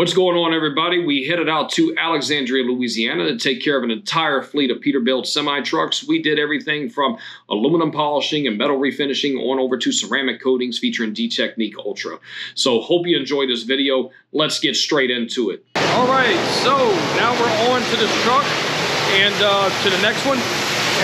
What's going on, everybody? We headed out to Alexandria, Louisiana to take care of an entire fleet of Peterbilt semi trucks. We did everything from aluminum polishing and metal refinishing on over to ceramic coatings featuring Gtechniq Ultra. So, hope you enjoy this video. Let's get straight into it. All right, so now we're on to this truck and uh, to the next one.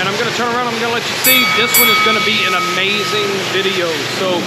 And I'm going to turn around, I'm going to let you see. This one is going to be an amazing video. So,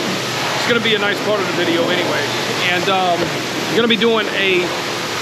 it's going to be a nice part of the video anyway. And, um, I'm gonna be doing a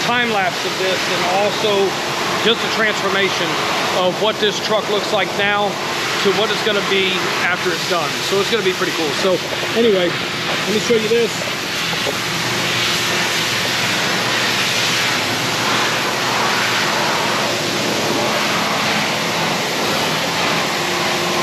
time lapse of this and also just a transformation of what this truck looks like now to what it's gonna be after it's done. So it's gonna be pretty cool. So anyway, let me show you this.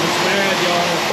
It's bad, y'all.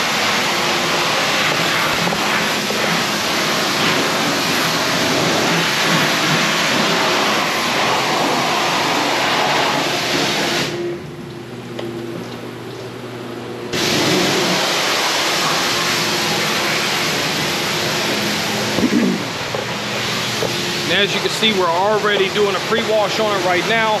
And as you can see, we're already doing a pre-wash on it right now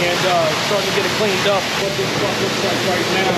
and uh, starting to get it cleaned up. What this truck looks like right now.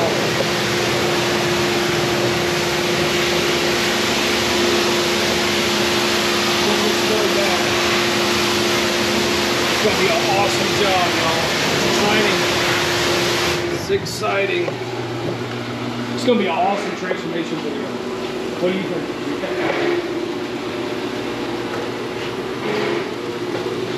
It's gonna be an awesome job, y'all. It's exciting. It's exciting. It's gonna be an awesome transformation video. What do you think?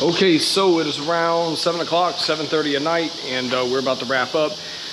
Okay, so it is around 7 o'clock, 7.30 at night, and uh, we're about to wrap up.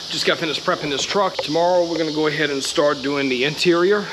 Just got finished prepping this truck. Tomorrow we're gonna go ahead and start doing the interior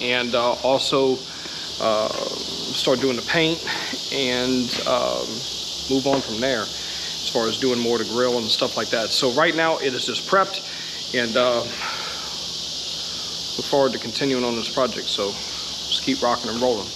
and uh, also uh, start doing the paint and um, move on from there as far as doing more to grill and stuff like that. So right now it is just prepped and uh, look forward to continuing on this project. So just keep rocking and rolling.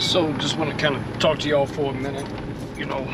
So just want to kind of talk to y'all for a minute you know,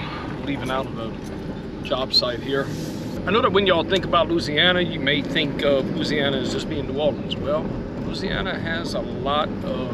leaving out of the job site here. I know that when y'all think about Louisiana, you may think of Louisiana as just being New Orleans. Well, Louisiana has a lot of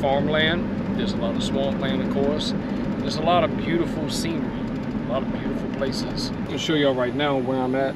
farmland. There's a lot of swampland, of course. There's a lot of beautiful scenery, a lot of beautiful places. I'm gonna show y'all right now where I'm at.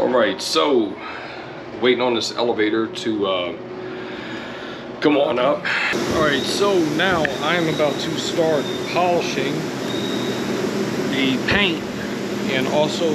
All right, so waiting on this elevator to uh, come on up. All right, so now I'm about to start polishing the paint and also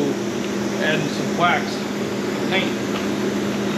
adding some wax paint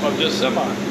of this semi.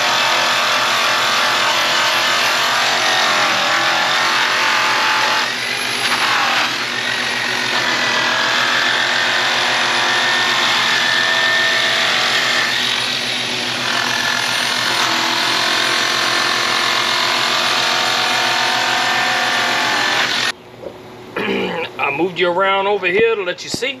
Around over here to let you see.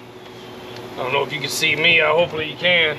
I don't know if you can see me. I hopefully you can.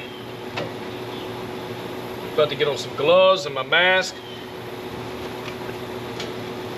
About to get on some gloves and my mask.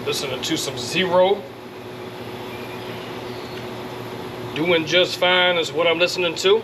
Listening to some Zero. Doing just fine is what I'm listening to.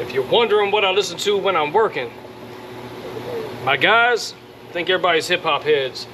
If you're wondering what I listen to when I'm working, my guys, I think everybody's hip hop heads.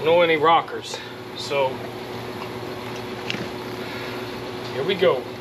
I know any rockers. So here we go.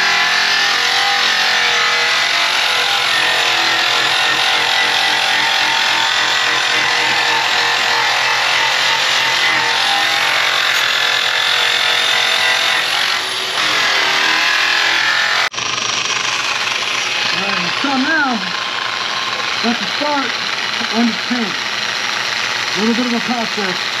A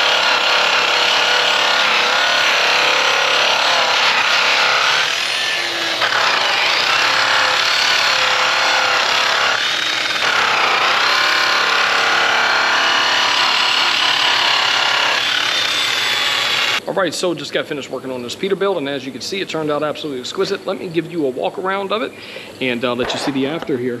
right, so just got finished working on this Peterbilt, and as you can see, it turned out absolutely exquisite. Let me give you a walk around of it and uh, let you see the after here.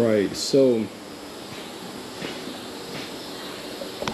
Right, so.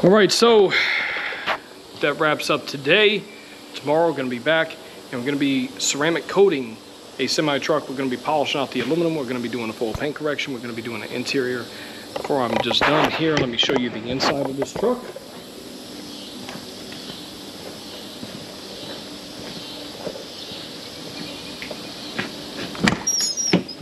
All right, so that wraps up today. Tomorrow, we're gonna be back and we're gonna be ceramic coating a semi truck. We're gonna be polishing out the aluminum. We're gonna be doing a full paint correction. We're gonna be doing the interior. Before I'm just done here, let me show you the inside of this truck.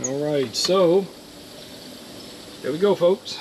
All right, so there we go, folks.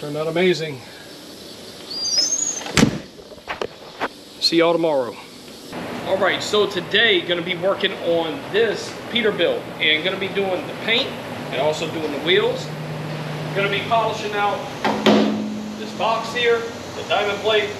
Turned out amazing. See y'all tomorrow. All right, so today gonna be working on this Peterbilt and gonna be doing the paint and also doing the wheels. Gonna be polishing out this box here, the diamond plate,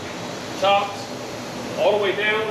tops, all the way down.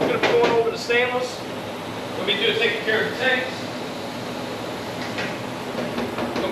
We're gonna be going over the stainless. Gonna be doing taking care of the tanks.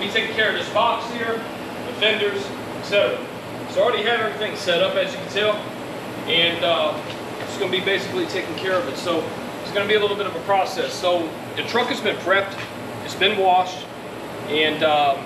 Be taking care of this box here, the fenders, etc. So I already have everything set up as you can tell. And uh, it's gonna be basically taking care of it. So it's gonna be a little bit of a process. So the truck has been prepped, it's been washed, and um,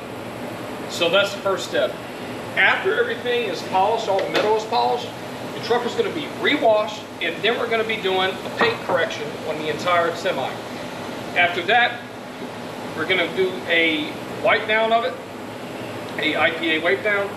so that's the first step. After everything is polished, all the metal is polished, the truck is gonna be re-washed, and then we're gonna be doing a paint correction on the entire semi. After that, we're gonna do a wipe down of it, a IPA wipe down,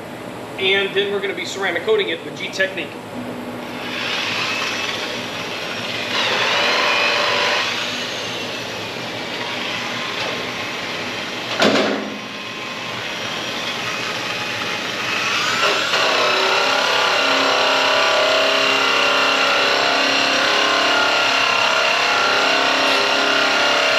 and then we're gonna be ceramic coating it with Gtechniq. Figured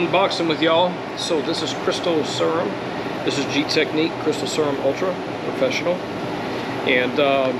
unboxing with y'all. So this is Crystal Serum. This is Gtechniq Crystal Serum Ultra Professional. And um,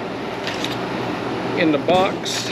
in the box,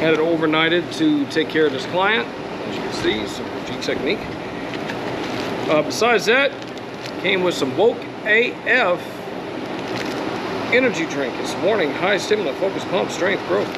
had it overnighted to take care of this client. As you can see, some Gtechniq. Uh, besides that, came with some Woke AF energy drink. It's morning high stimulant, focus pump, strength, growth.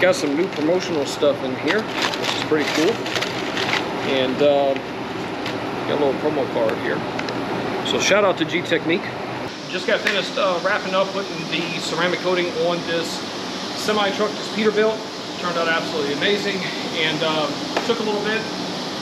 Got some new promotional stuff in here, which is pretty cool. And uh, got a little promo card here. So shout out to Gtechniq. Just got finished uh, wrapping up putting the ceramic coating on this semi truck, this Peterbilt. Turned out absolutely amazing and um, took a little bit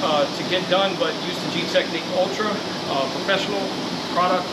uh, to get done, but used the Gtechniq Ultra uh, professional product.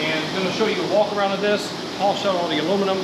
And I'm going to show you a walk around of this, polish out all the aluminum,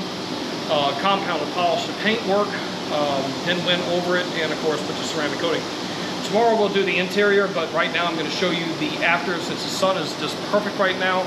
uh, compound and polish the paint work, um, then went over it, and of course put the ceramic coating. Tomorrow we'll do the interior, but right now I'm going to show you the after since the sun is just perfect right now.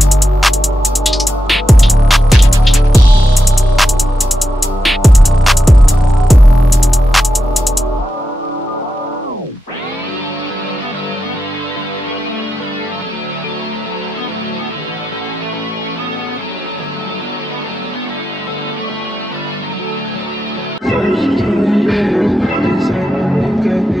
care Inside my get me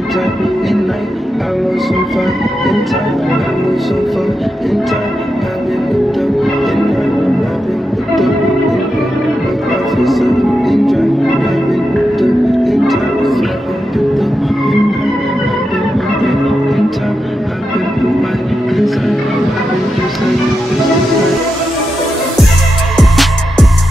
in at night I was so far in time I was so far in time I've been